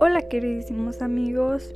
Hola queridísimos amigos,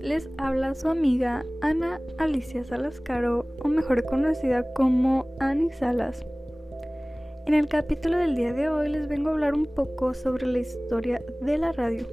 les habla su amiga Ana Alicia Salas Caro, o mejor conocida como Ani Salas. En el capítulo del día de hoy les vengo a hablar un poco sobre la historia de la radio.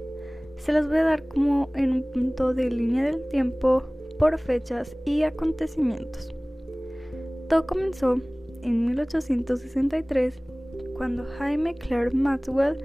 Se las voy a dar como en un punto de línea del tiempo por fechas y acontecimientos. Todo comenzó en 1863 cuando Jaime Clare Maxwell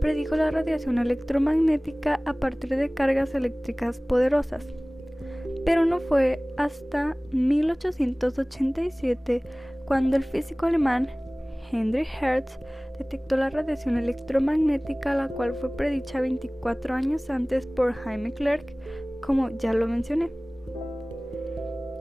predijo la radiación electromagnética a partir de cargas eléctricas poderosas. Pero no fue hasta 1887 cuando el físico alemán Henry Hertz detectó la radiación electromagnética, la cual fue predicha 24 años antes por Jaime Clerk, como ya lo mencioné.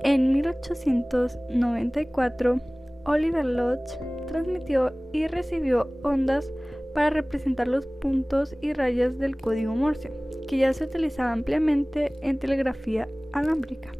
En 1894, Oliver Lodge transmitió y recibió ondas para representar los puntos y rayas del código Morse, que ya se utilizaba ampliamente en telegrafía alámbrica.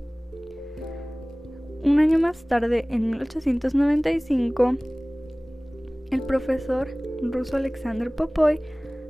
Un año más tarde, en 1895, el profesor ruso Alexander Popoy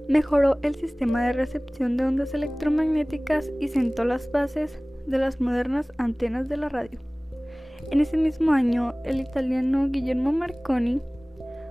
mejoró el sistema de recepción de ondas electromagnéticas y sentó las bases de las modernas antenas de la radio. En ese mismo año, el italiano Guillermo Marconi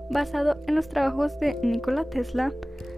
basado en los trabajos de Nikola Tesla,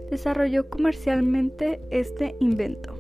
desarrolló comercialmente este invento.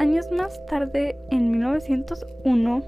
Años más tarde, en 1901,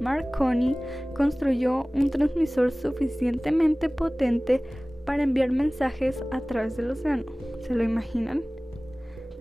Marconi construyó un transmisor suficientemente potente para enviar mensajes a través del océano. ¿Se lo imaginan?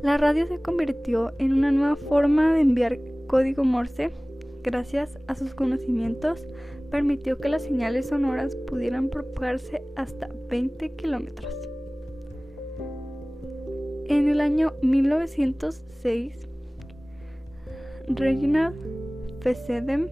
La radio se convirtió en una nueva forma de enviar código Morse gracias a sus conocimientos permitió que las señales sonoras pudieran propagarse hasta 20 kilómetros. En el año 1906, Reginald Fessenden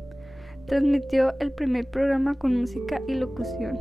transmitió el primer programa con música y locución.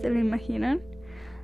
¿Se lo imaginan?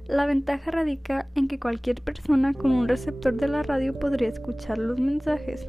La ventaja radica en que cualquier persona con un receptor de la radio podría escuchar los mensajes.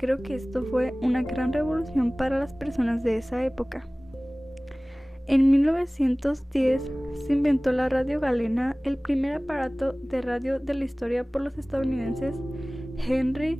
Creo que esto fue una gran revolución para las personas de esa época. En 1910 se inventó la radio galena, el primer aparato de radio de la historia por los estadounidenses Henry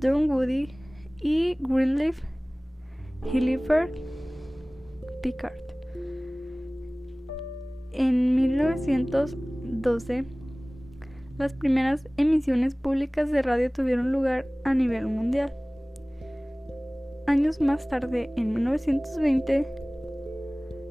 Dunwoody y Greenleaf Hilliford Picard. En 1912 las primeras emisiones públicas de radio tuvieron lugar a nivel mundial. Años más tarde, en 1920,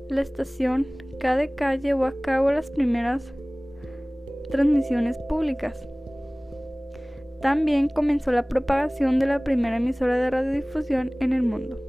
la estación KDK llevó a cabo las primeras transmisiones públicas. También comenzó la propagación de la primera emisora de radiodifusión en el mundo.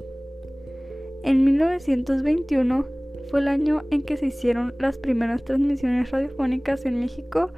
En 1921 fue el año en que se hicieron las primeras transmisiones radiofónicas en México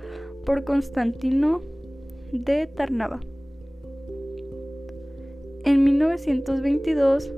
por Constantino de Tarnava. En 1922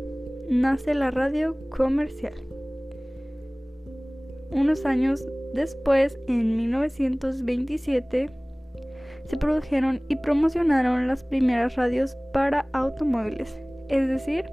nace la radio comercial. Unos años después, en 1927, se produjeron y promocionaron las primeras radios para automóviles, es decir,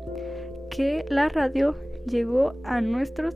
que la radio llegó a nuestros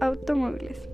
automóviles,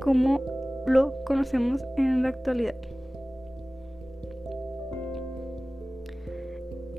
como lo conocemos en la actualidad.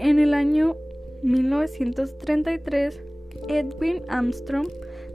En el año 1933, Edwin Armstrong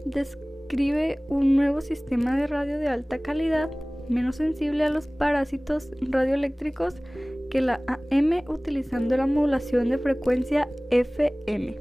describe un nuevo sistema de radio de alta calidad, menos sensible a los parásitos radioeléctricos que la AM utilizando la modulación de frecuencia FM.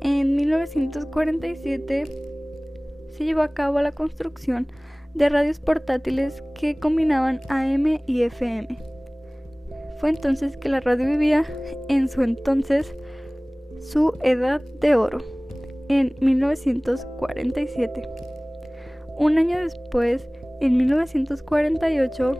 En 1947 se llevó a cabo la construcción de radios portátiles que combinaban AM y FM. Fue entonces que la radio vivía en su entonces su edad de oro, en 1947. Un año después, en 1948,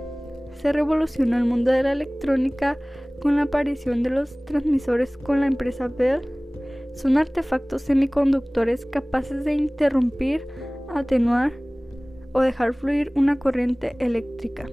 se revolucionó el mundo de la electrónica con la aparición de los transmisores con la empresa Bell. Son artefactos semiconductores capaces de interrumpir, atenuar o dejar fluir una corriente eléctrica.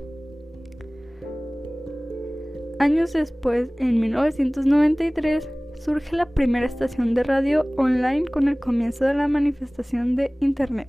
Años después, en 1993, surge la primera estación de radio online con el comienzo de la manifestación de Internet.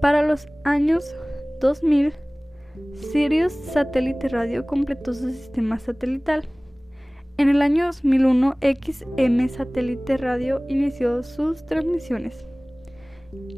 Para los años 2000, Sirius Satélite Radio completó su sistema satelital. En el año 2001, XM Satélite Radio inició sus transmisiones.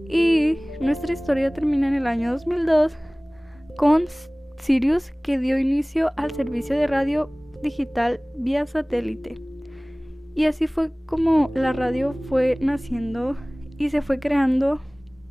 Y nuestra historia termina en el año 2002 con Sirius que dio inicio al servicio de radio digital vía satélite. Y así fue como la radio fue naciendo y se fue creando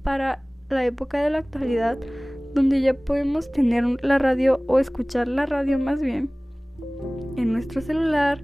para la época de la actualidad donde ya podemos tener la radio o escuchar la radio más bien en nuestro celular,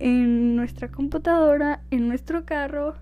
en nuestra computadora, en nuestro carro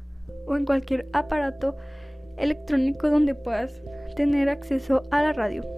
o en cualquier aparato electrónico donde puedas tener acceso a la radio.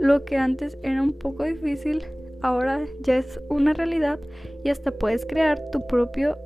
Lo que antes era un poco difícil, ahora ya es una realidad y hasta puedes crear tu propio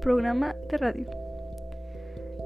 programa de radio.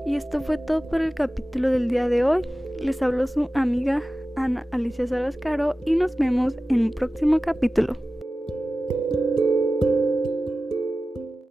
Y esto fue todo por el capítulo del día de hoy. Les habló su amiga Ana Alicia Salascaro y nos vemos en un próximo capítulo.